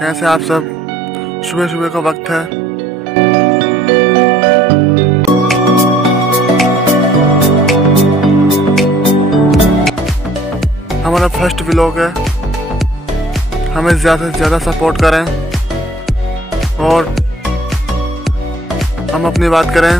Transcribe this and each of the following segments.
कैसे आप सब सुबह सुबह का वक्त है। हमारा फ़र्स्ट व्लॉग है। हमें ज़्यादा से ज़्यादा सपोर्ट करें और हम अपनी बात करें,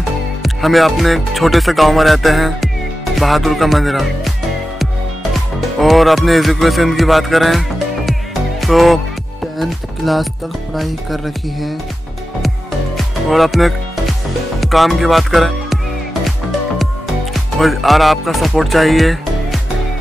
हमें अपने छोटे से गाँव में रहते हैं, बहादुर का मंदिरा। और अपने एजुकेशन की बात करें तो टेंथ क्लास तक पढ़ाई कर रखी है। और अपने काम की बात करें, और और आपका सपोर्ट चाहिए,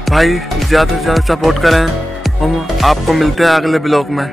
भाई, ज़्यादा से ज़्यादा सपोर्ट करें। हम आपको मिलते हैं अगले ब्लॉग में।